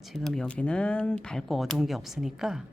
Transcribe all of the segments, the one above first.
지금 여기는 밝고 어두운 게 없으니까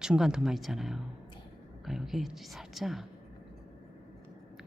중간 톤만 있잖아요. 그러니까 여기 살짝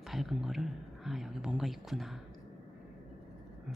밝은 거를 아 여기 뭔가 있구나. 음.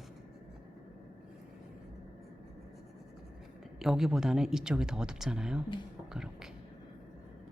여기보다는 이쪽이 더 어둡잖아요. 네. 그렇게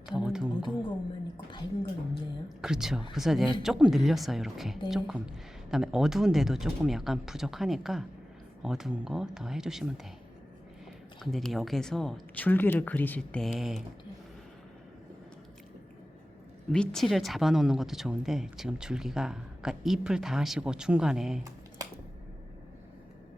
더 저는 어두운 거. 어두운 것만 있고 밝은 건 없네요. 그렇죠. 그래서 내가 조금 늘렸어요. 이렇게 네. 조금. 그다음에 어두운데도 조금 약간 부족하니까 어두운 거 더 해주시면 돼. 근데 이제 여기서 줄기를 그리실 때 위치를 잡아놓는 것도 좋은데 지금 줄기가 그러니까 잎을 다 하시고 중간에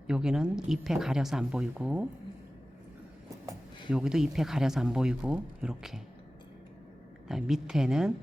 여기는 잎에 가려서 안 보이고 여기도 잎에 가려서 안 보이고 이렇게 밑에는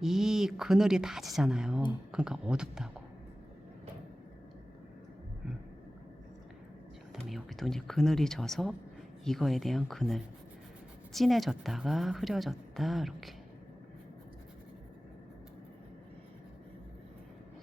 이 그늘이 다 지잖아요. 그러니까 어둡다고. 음. 그 다음에 여기도 이제 그늘이 져서 이거에 대한 그늘 진해졌다가 흐려졌다 이렇게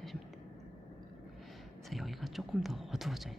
해주시면 돼. 그래서 여기가 조금 더 어두워져요.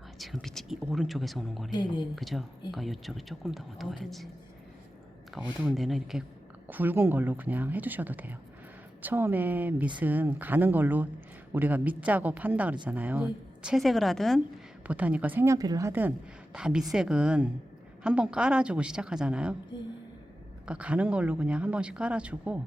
아, 지금 빛이 이 오른쪽에서 오는 거네요. 네네. 그죠? 예. 그러니까 이쪽이 조금 더 어두워야지. 그러니까 어두운 데는 이렇게 굵은 걸로 그냥 해주셔도 돼요. 처음에 밑은 가는 걸로 우리가 밑 작업 한다 그러잖아요. 네. 채색을 하든 보타니까 색연필을 하든 다 밑색은 한번 깔아주고 시작하잖아요. 네. 그러니까 가는 걸로 그냥 한 번씩 깔아주고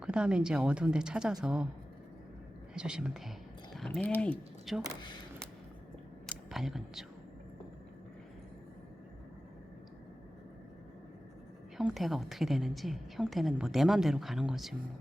그 다음에 이제 어두운 데 찾아서 해주시면 돼. 그 다음에 이쪽 밝은 쪽 형태가 어떻게 되는지 형태는 뭐 내 맘대로 가는 거지 뭐.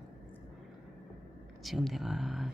지금 내가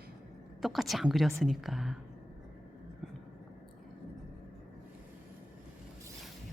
똑같이 안 그렸으니까 음.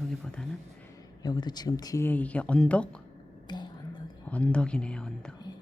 여기보다는 여기도 지금 뒤에 이게 언덕 네, 언덕이. 언덕이네요 언덕 네.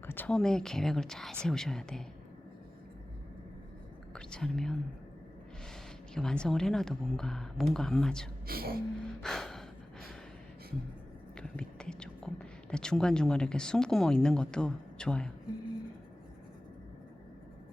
그 처음에 계획을 잘 세우셔야 돼. 그렇지 않으면 이게 완성을 해놔도 뭔가 뭔가 안 맞아. 음, 그 밑에 조금 중간 중간 이렇게 숨구멍 있는 것도 좋아요. 음.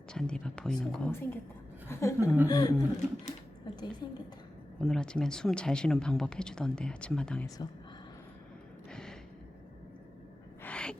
잔디밭 보이는 거. 어, 생겼다. 음, 음, 음. 갑자기 생겼다. 오늘 아침에 숨 잘 쉬는 방법 해주던데 아침마당에서.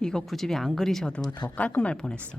이거 굳이 안 그리셔도 더 깔끔할 뻔했어.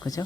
그죠?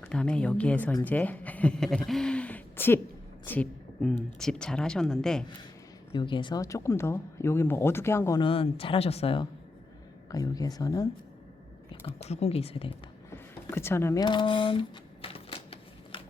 그 다음에 여기에서 이제 집, 집, 음, 집 잘 하셨는데 여기에서 조금 더 여기 뭐 어둡게 한 거는 잘 하셨어요. 그러니까 여기에서는 약간 굵은 게 있어야 되겠다. 그렇지 않으면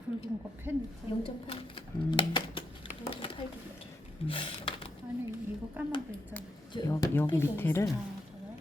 굵은 거펜 있잖아. 0.8, 음, 0.8 드릴게요. 아니 이거 까만 거 있잖아. 저 여기 밑에를 있어요. 아, 봐봐요.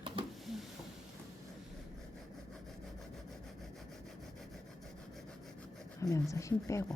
하면서 힘 빼고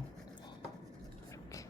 이렇게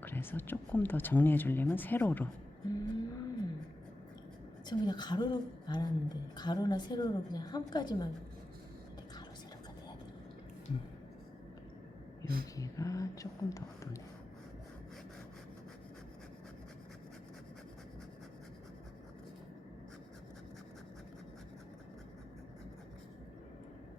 그래서 조금 더 정리해 주려면 세로로 음. 전 그냥 가로로 말하는데 가로나 세로로 그냥 한 가지만 근데 가로 세로가 돼야 돼. 여기가 조금 더 어둡네.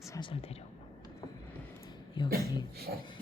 살살 내려오고 여기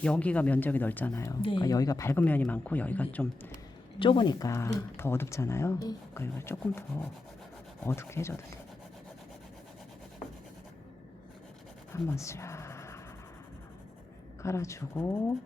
여기가 면적이 넓잖아요. 네. 그러니까 여기가 밝은 면이 많고 여기가 네. 좀 좁으니까 네. 더 어둡잖아요. 네. 그러니까 이걸 조금 더 어둡게 해줘도 돼. 한번 싹 깔아주고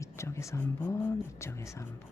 이쪽에서 한 번, 이쪽에서 한 번.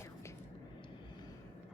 이렇게.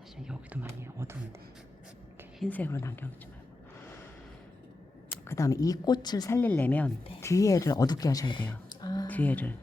사실 여기도 많이 어두운데 흰색으로 남겨놓지 말고. 그 다음에 이 꽃을 살리려면 네. 뒤에를 어둡게 하셔야 돼요. 아. 뒤에를.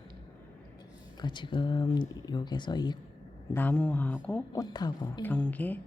그러니까 지금 여기서 이 나무하고 꽃하고 네. 경계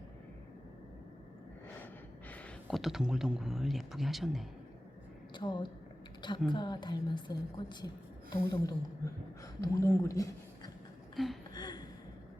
꽃도 동글동글 예쁘게 하셨네. 저 작가 음. 닮았어요. 꽃이 동동동굴. 동동굴이.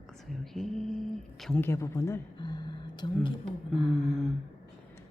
그래서 여기 경계 부분을 아 경계 음. 음,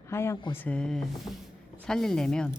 하얀 꽃을 살리려면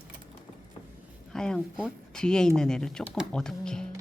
하얀 꽃 뒤에 있는 애를 조금 어둡게.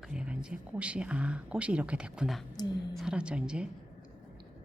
그래가 이제 꽃이 아 꽃이 이렇게 됐구나. 네. 살았죠 이제.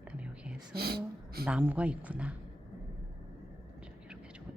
그다음에 여기에서 나무가 있구나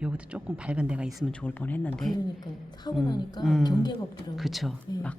여기도 조금 밝은 데가 있으면 좋을 뻔했는데 그러니까 하고 음, 나니까 음. 경계가 없더라고요. 그쵸 예. 막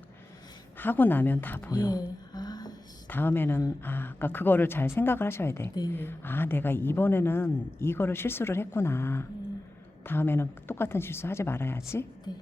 하고 나면 다 보여 예. 아, 씨. 다음에는 아 그러니까 그거를 잘 생각을 하셔야 돼. 네. 아 내가 이번에는 이거를 실수를 했구나. 음, 다음에는 똑같은 실수 하지 말아야지. 네.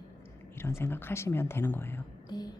이런 생각하시면 되는 거예요. 네.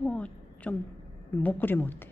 뭐 좀 못 그리면 어때?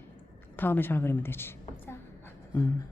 다음에 잘 그리면 되지. 자. 음.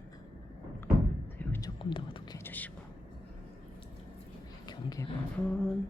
여기 조금 더 어둡게 해주시고 경계 부분.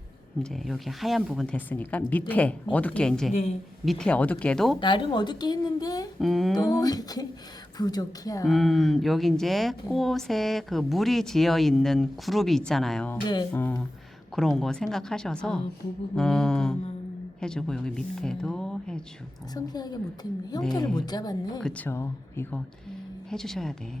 이제 여기 하얀 부분 됐으니까 밑에 네, 어둡게 밑에. 이제 네. 밑에 어둡게도 나름 어둡게 했는데 음, 또 이렇게 부족해야. 음, 여기 이제 꽃에 그 물이 지어 있는 그룹이 있잖아요. 네. 어, 그런 거 생각하셔서 아, 그 어. 해주고 여기 밑에도 해주고. 섬세하게 못했네. 형태를 네. 못 잡았네. 그쵸. 이거 음. 해주셔야 돼.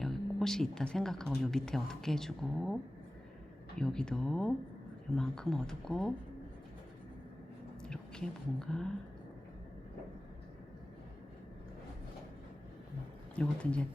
여기 꽃이 있다 생각하고 요 밑에 어둡게 해주고 여기도 요만큼 어둡고 이렇게 뭔가 요것도 이제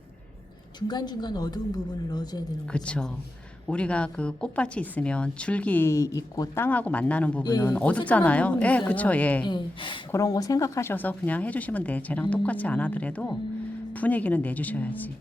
중간 중간 어두운 부분을 넣어줘야 되는 거죠. 그쵸. 우리가 그 꽃밭이 있으면 줄기 있고 땅하고 만나는 부분은 예, 어둡잖아요. 예, 있어요. 그쵸. 예. 예. 그런 거 생각하셔서 그냥 해주시면 돼. 쟤랑 똑같이 안 하더라도 음. 분위기는 내주셔야지.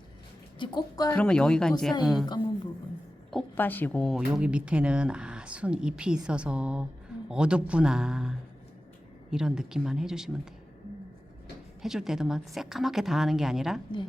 이제 꽃과 그러면 여기가 꽃 이제, 사이에 응. 검은 부분. 꽃밭이고 여기 밑에는 아, 순 잎이 있어서 어둡구나. 이런 느낌만 해주시면 돼. 해줄 때도 막 새까맣게 다 하는 게 아니라 네.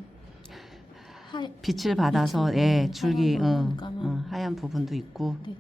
하, 빛을 받아서 빛을, 예, 네, 줄기 하얀 부분, 응, 까만. 응, 하얀 부분도 있고 네.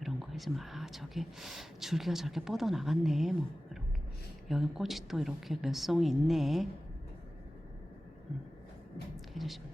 이런 거 해주면 아 저게 줄기가 저렇게 뻗어 나갔네 뭐 이렇게 여기 꽃이 또 이렇게 몇 송이 있네 음, 해주시면 돼.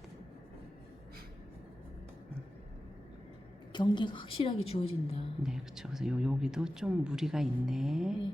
경계가 확실하게 주어진다. 네 그렇죠. 그래서 요 여기도 좀 무리가 있네. 네.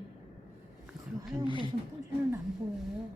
그 이렇게 하얀 무리. 것은 뿌리는 안 보여요.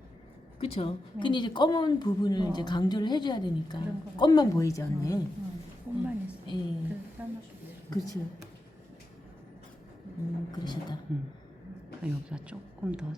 그쵸. 음. 근데 이제 검은 부분을 어. 이제 강조를 해줘야 되니까 그런 꽃만 보이지 않네. 응, 응. 꽃만 있어. 예. 그래서 삶아주고. 그렇죠. 음, 그러시다. 음. 그러니까 여기가 조금 더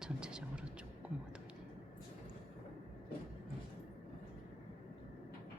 전체적으로 조금 어둡네.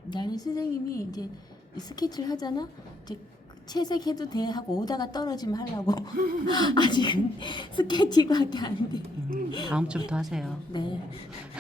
나는 선생님이 이제 스케치를 하잖아. 이제 채색해도 돼 하고 오다가 떨어지면 하려고 아직은 스케치밖에 안 돼. 음, 다음 주부터 하세요. 네.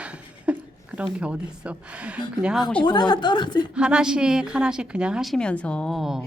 그런 게 어딨어. 그냥 하고 싶은 오다가 거 떨어져. 하나씩 하나씩 그냥 하시면서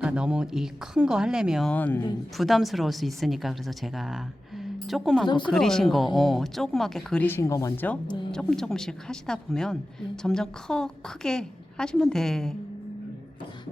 아, 너무 이 큰 거 하려면 네. 부담스러울 수 있으니까 그래서 제가 음, 조그만 거 부담스러워요. 그리신 거, 어, 조그맣게 그리신 거 먼저 네. 조금 조금씩 하시다 보면 네. 점점 커 크게 하시면 돼. 음,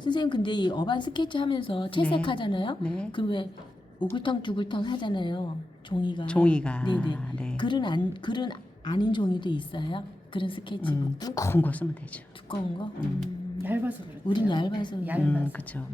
선생님 근데 이 어반 스케치 하면서 채색하잖아요. 네. 그왜 우글탕 두글탕 하잖아요. 종이가. 종이가 네네. 네. 글은 안 글은 아닌 종이도 있어요. 그런 음, 스케치북도 두꺼운 거 쓰면 되죠. 두꺼운 거. 음. 음. 얇아서 그래. 우린 얇아서. 얇아서. 음, 그렇죠.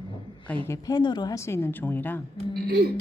그러니까 이게 펜으로 할 수 있는 종이랑 음.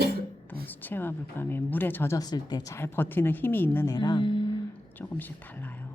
또 수채화 물감에 물에 젖었을 때 잘 버티는 힘이 있는 애랑 음. 조금씩 달라요.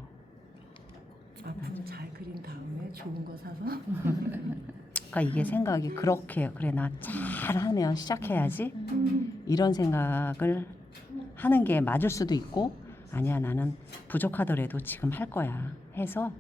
앞으로 잘 그린 다음에 좋은 거 사서 그러니까 이게 생각이 그렇게 그래 나 잘하면 시작해야지 음. 이런 생각을 하는 게 맞을 수도 있고 아니야 나는 부족하더라도 지금 할 거야 해서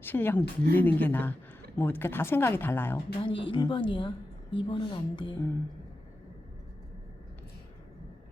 실력 늘리는 게 나. 뭐 그러니까 다 생각이 달라요. 난 1번이야. 2번은 안 돼. 음.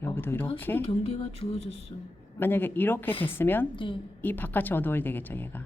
여기도 어, 이렇게 확실히 경계가 주어졌어. 만약에 이렇게 됐으면 네. 이 바깥이 어두워야 되겠죠 얘가 네.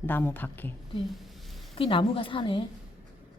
나무 밖에 네. 그 나무가 사네.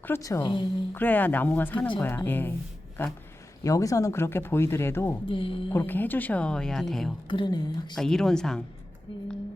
그렇죠. 예. 그래야 나무가 사는 그쵸, 거야. 예. 예. 그러니까 여기서는 그렇게 보이더라도 네. 그렇게 해주셔야 네. 돼요. 그러네. 그러니까 확실히. 이론상 네.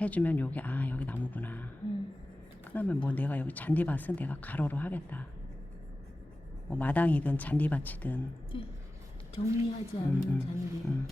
해주면 여기 아 여기 나무구나. 음. 그다음에 뭐 내가 여기 잔디밭은 내가 가로로 하겠다. 뭐 마당이든 잔디밭이든 정리하지 않는 음, 음, 잔디. 음.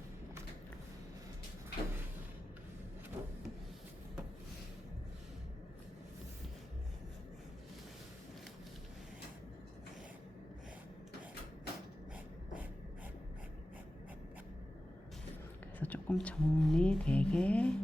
그래서 조금 정리되게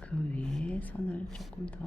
그 위에 선을 조금 더.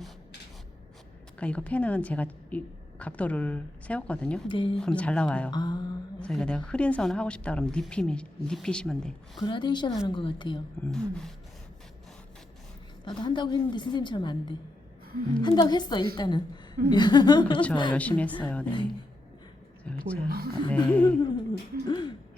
그러니까 이거 펜은 제가 이 각도를 세웠거든요. 네. 그럼 잘 나와요. 아, 그래서 내가 흐린 선을 하고 싶다 그러면 닙히면 닙히시면 돼. 그라데이션 하는 것 같아요. 음. 나도 한다고 했는데 선생님처럼 안 돼. 음. 한다고 했어 일단은. 그렇죠. 열심히 했어요. 네. 그렇죠. 네.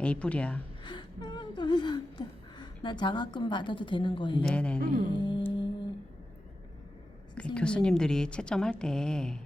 A 뿔이야. 나 장학금 받아도 되는 거예요? 네네네. 음. 그 선생님. 교수님들이 채점할 때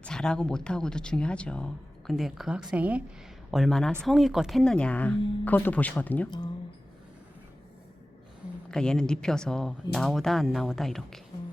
잘하고 못하고도 중요하죠. 근데 그 학생이 얼마나 성의껏 했느냐 음. 그것도 보시거든요. 어, 그러니까 얘는 눕혀서 음. 나오다 안 나오다 이렇게 어.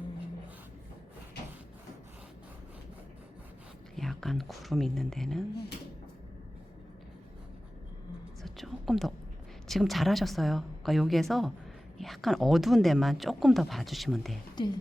약간 구름이 있는 데는 그래서 조금 더 지금 잘하셨어요. 그러니까 여기에서 약간 어두운 데만 조금 더 봐주시면 돼요. 네.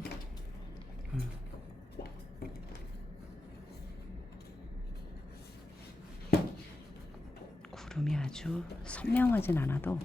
구름이 아주 선명하진 않아도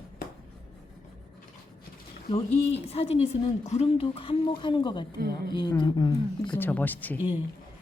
여기 사진에서는 구름도 한몫하는 것 같아요. 음. 얘도. 음, 음. 근데 그쵸 저는- 멋있지. 예.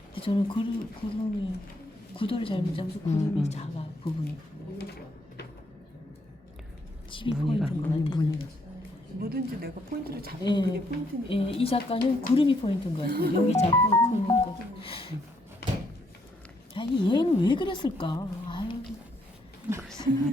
근데 저는 구름, 구름이 구도를 잘못 잡아서 구름이 음, 음. 작아 부분이. 포인트인 것 같아요. 뭐든지 내가 포인트를 잡고 예. 그게 포인트니까. 예, 이 작가는 구름이 포인트인 것 같아요. 여기 잡고 포인트. 아, 이 얘는 왜 그랬을까? 아유,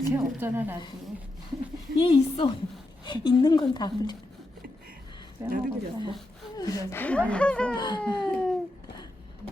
걔 없잖아 나도. 얘 있어. 있는 건 다 그래. 나도 그렸어.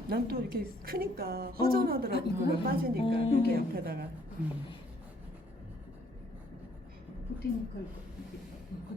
난 또 이렇게 크니까 허전하더라고 그거 빠지니까 어. 이렇게 옆에다가 음.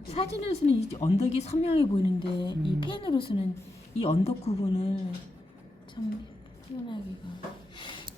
사진으로서는 이 언덕이 선명해 보이는데 이 음. 펜으로서는 이 언덕 구분을 참 표현하기가.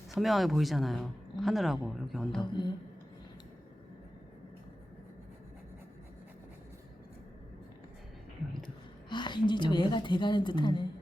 선명하게 보이잖아요. 음. 하늘하고 여기 언덕. 예. 여기도 아 이제 좀 여기도. 애가 돼가는 듯하네. 음.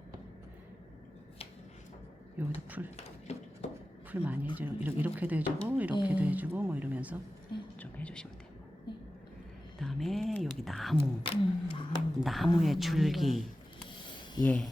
여기도 풀. 풀 많이 해줘. 이렇게 이렇게도 해주고 이렇게도 예. 해주고 뭐 이러면서 예. 좀 해주시면 돼요. 예. 그다음에 여기 나무, 음. 나무의 줄기, 예,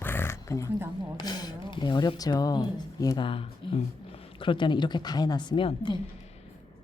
팍그 그냥. 나무 어려워요. 네 어렵죠. 얘가. 예. 음. 그럴 때는 이렇게 다 해놨으면 네.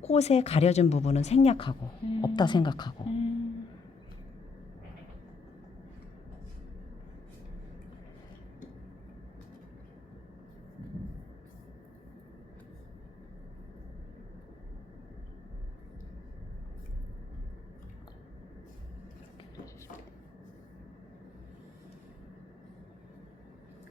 꽃에 가려진 부분은 생략하고 음. 없다 생각하고. 음.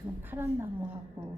지금 파란 나무하고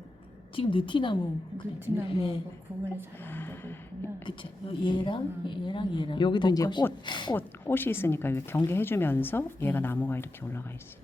지금 느티나무. 글티나무하고 네. 구분이 잘 안 되고 있구나. 그쵸. 얘랑 음. 얘랑 얘랑. 여기도 이제 벚꽃이. 꽃, 꽃, 꽃이 있으니까 이렇게 경계해주면서 얘가 네. 나무가 이렇게 올라가야지.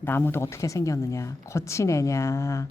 나무도 어떻게 생겼느냐, 거친 애냐,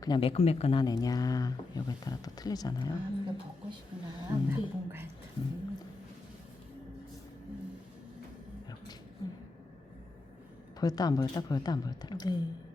그냥 매끈매끈한 애냐, 여기에 따라 또 틀리잖아요. 아, 그게 벚꽃이구나. 음. 뭔가 음. 이렇게. 보였다 안 보였다, 보였다 안 보였다. 네. 선생님.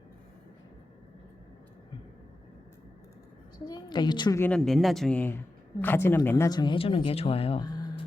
그러니까 이 줄기는 맨 나중에, 가지는 맨 나중에 해주는 게. 좋아요. 아.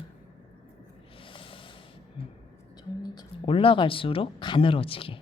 정리. 올라갈수록 가늘어지게.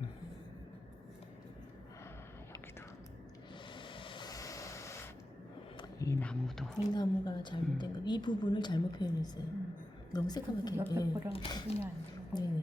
음. 여기도 이 나무도 이 나무가 잘못된 거. 이 부분을 잘못 표현했어요. 너무 새까맣게. 옆에 예. 거랑 구분이 안 되고. 네.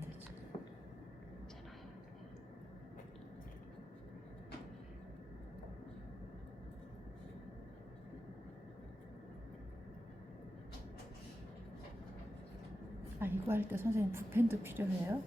아 이거 할 때 선생님 붓펜도 필요해요?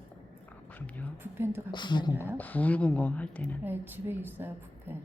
아, 그럼요. 붓펜도 갖고 굵은 거, 다녀요? 굵은 거 할 때는 네 집에 있어요 붓펜.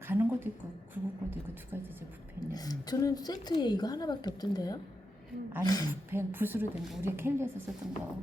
가는 것도 있고 굵은 것도 있고 두 가지죠 붓펜이. 저는 세트에 이거 하나밖에 없던데요? 아니 붓펜 붓으로 된 거 우리 캘리에서 쓰던 거.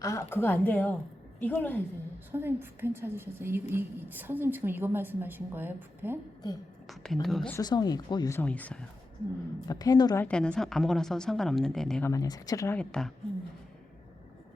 아 그거 안 돼요. 이걸로 해야 돼. 선생님 붓펜 찾으셨어요? 이, 이, 이 선생님 지금 이거 말씀하신 거예요? 붓펜? 네. 붓펜도 아닌가? 수성이 있고 유성이 있어요. 음. 그러니까 펜으로 할 때는 상- 아무거나 써도 상관없는데 내가 만약 색칠을 하겠다 음.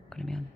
그러면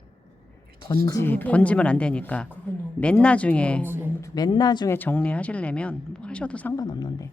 번지 번지면 안 되니까 맨 나중에. 맨 나중에 정리하시려면 뭐 하셔도 상관없는데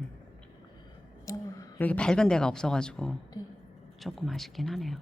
음. 어, 여기 밝은 데가 없어가지고 네. 조금 아쉽긴 하네요.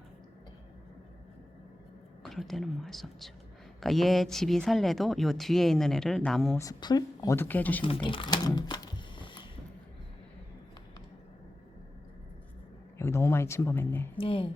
그럴 때는 뭐 할 수 없죠. 그러니까 얘 집이 살래도 요 뒤에 있는 애를 나무 숲을 어둡게 해주시면 돼요. 음. 여기 너무 많이 침범했네. 네.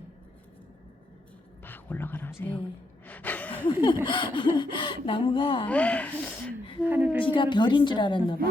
막 올라가라 하세요. 네. 나무가 하늘을 지가 이렇게 별인. 줄 알았나 봐.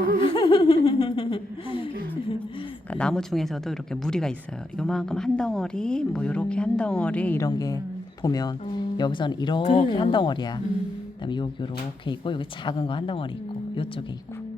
그러니까 나무 중에서도 이렇게 무리가 있어요. 요만큼 한 덩어리, 뭐 요렇게 한 덩어리 이런 게 보면 음. 여기서는 이렇게 그러네요. 한 덩어리야. 음. 그다음에 여기 요렇게 있고 여기 작은 거 한 덩어리 있고 음. 요쪽에 있고 저는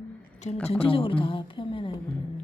그러니까 전체적으로 그런- 다 표면을 보는.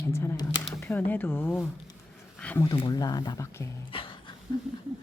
음. 괜찮아요. 다 표현해도 아무도 몰라 나밖에.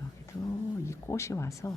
여기도 이 꽃이 와서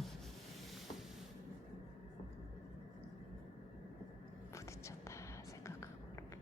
부딪혔다 생각하고 이렇게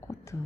꽃도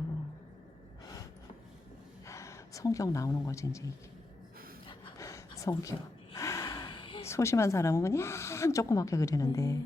성경 나오는 거지 이제 이게. 성경. 소심한 사람은 그냥 조그맣게 그리는데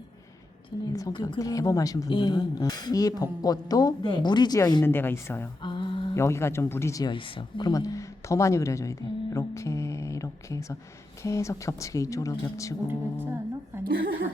저는 성격 그- 그런- 대범하신 분들은 응. 이 벚꽃도 네. 물이 지어 있는 데가 있어요. 아. 여기가 좀 물이 지어 있어. 그러면 네. 더 많이 그려줘야 돼. 음. 이렇게 이렇게 해서 계속 겹치게 이쪽으로 우리 같지 겹치고 않아? 아니면 다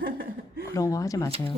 그런 거 하지 마세요.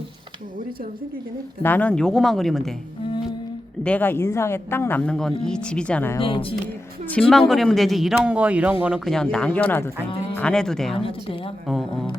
우리처럼 생기긴 했다. 나는 요거만 그리면 돼. 음. 내가 인상에 딱 남는 건이 집이잖아요. 네, 집. 집만 그리면 되지. 이런 거 이런 거는 그냥 예, 남겨놔도 돼. 안안 해도 돼요. 안 해도 돼요. 어, 어.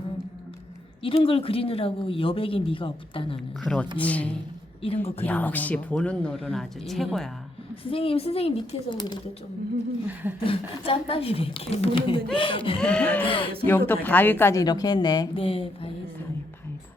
이런 걸 그리느라고 여백의 미가 없다 나는. 그렇지. 예. 이런 거 그리느라고. 역시 보는 노는 아주 예. 최고야. 선생님 선생님 밑에서 그래도 좀 짬밥이 맺겠네. 보는 눈이 있다고. 여기 또 바위까지 이렇게 했네. 네, 바이에서. 바위, 바위가.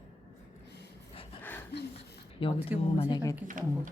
여기도 만약에 음,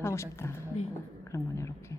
하고 싶다. 네. 그러면 이렇게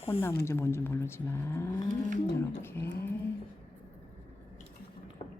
꽃나무인지 뭔지 모르지만 이렇게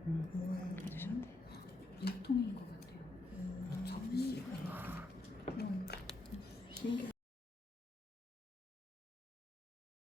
음. 괜찮은데? 음. 통인것 같아요. 음. 음. 음. 신기하